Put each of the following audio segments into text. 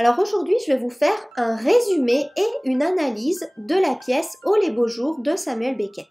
Alors aujourd'hui, je vais vous faire un résumé et une analyse de la pièce Oh les beaux jours de Samuel Beckett.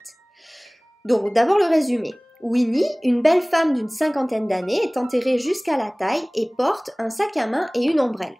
Donc d'abord le résumé. Winnie, une belle femme d'une cinquantaine d'années, est enterrée jusqu'à la taille et porte un sac à main et une ombrelle.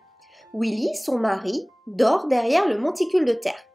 Willy, son mari, dort derrière le monticule de terre.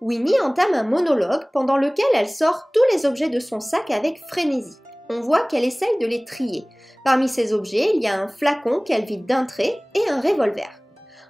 Winnie entame un monologue pendant lequel elle sort tous les objets de son sac avec frénésie. On voit qu'elle essaye de les trier. Parmi ces objets, il y a un flacon qu'elle vide d'un trait et un revolver.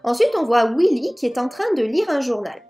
Ensuite, on voit Willy qui est en train de lire un journal.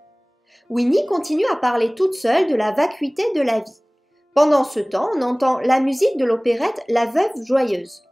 Winnie continue à parler toute seule de la vacuité de la vie. Pendant ce temps, on entend la musique de l'opérette La Veuve Joyeuse.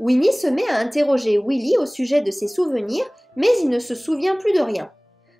Winnie se met à interroger Willy au sujet de ses souvenirs, mais il ne se souvient plus de rien.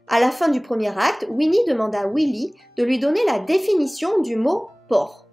À la fin du premier acte, Winnie demande à Willy de lui donner la définition du mot porc.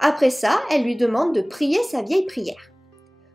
Après ça, elle lui demande de prier sa vieille prière.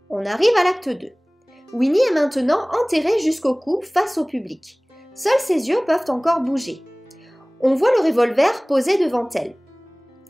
On arrive à l'acte 2. Winnie est maintenant enterrée jusqu'au cou face au public. Seuls ses yeux peuvent encore bouger. On voit le revolver posé devant elle.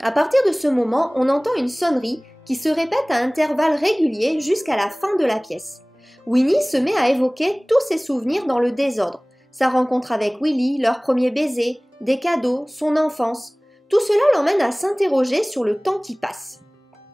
À partir de ce moment, on entend une sonnerie qui se répète à intervalles réguliers jusqu'à la fin de la pièce. Winnie se met à évoquer tous ses souvenirs dans le désordre. Sa rencontre avec Willy, leur premier baiser, des cadeaux, son enfance. Tout cela l'emmène à s'interroger sur le temps qui passe.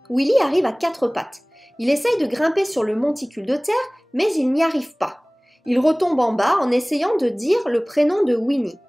Willy arrive à quatre pattes. Il essaye de grimper sur le monticule de terre, mais il n'y arrive pas. Il retombe en bas en essayant de dire le prénom de Winnie.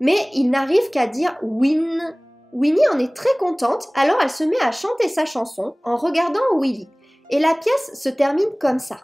Mais il n'arrive qu'à dire Win. Winnie en est très contente, alors elle se met à chanter sa chanson en regardant Willy. Et la pièce se termine comme ça.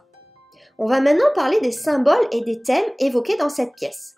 On va maintenant parler des symboles et des thèmes évoqués dans cette pièce.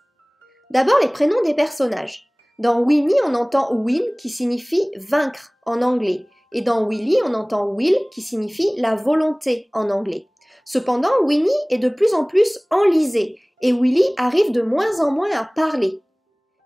D'abord les prénoms des personnages. Dans Winnie, on entend win qui signifie vaincre en anglais, et dans Willy, on entend will qui signifie la volonté en anglais. Cependant, Winnie est de plus en plus enlisée, et Willy arrive de moins en moins à parler.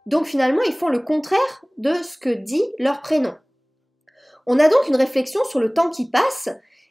Donc finalement, ils font le contraire de ce que dit leur prénom. On a donc une réflexion sur le temps qui passe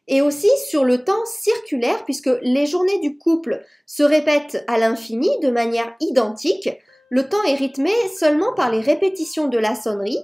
et aussi sur le temps circulaire puisque les journées du couple se répètent à l'infini de manière identique. Le temps est rythmé seulement par les répétitions de la sonnerie,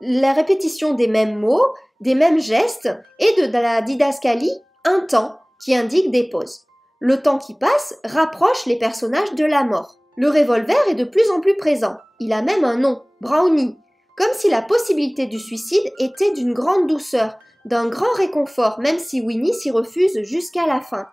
la répétition des mêmes mots, des mêmes gestes et de la didascalie un temps qui indique des pauses. Le temps qui passe rapproche les personnages de la mort. Le revolver est de plus en plus présent. Il a même un nom, Brownie, comme si la possibilité du suicide était d'une grande douceur, d'un grand réconfort, même si Winnie s'y refuse jusqu'à la fin.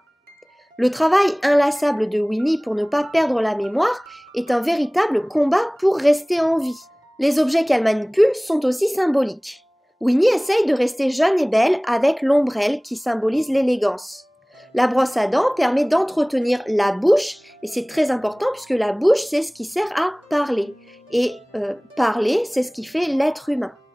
Le travail inlassable de Winnie pour ne pas perdre la mémoire est un véritable combat pour rester en vie. Les objets qu'elle manipule sont aussi symboliques. Winnie essaye de rester jeune et belle avec l'ombrelle qui symbolise l'élégance. La brosse à dents permet d'entretenir la bouche et c'est très important puisque la bouche c'est ce qui sert à parler et euh, parler c'est ce qui fait l'être humain.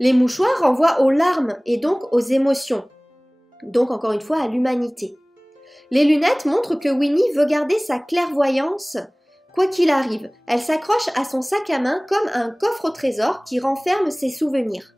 Les mouchoirs renvoient aux larmes et donc aux émotions, donc encore une fois à l'humanité. Les lunettes montrent que Winnie veut garder sa clairvoyance quoi qu'il arrive. Elle s'accroche à son sac à main comme un coffre au trésor qui renferme ses souvenirs.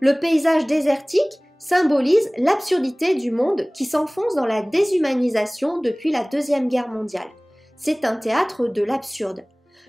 Le paysage désertique symbolise l'absurdité du monde qui s'enfonce dans la déshumanisation depuis la Deuxième Guerre mondiale. C'est un théâtre de l'absurde.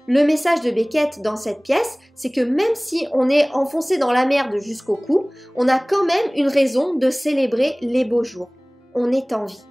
Le message de Beckett dans cette pièce, c'est que même si on est enfoncé dans la merde jusqu'au cou, on a quand même une raison de célébrer les beaux jours. On est en vie.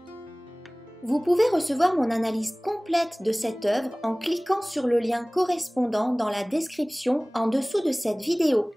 Vous pouvez recevoir mon analyse complète de cette œuvre en cliquant sur le lien correspondant dans la description en dessous de cette vidéo.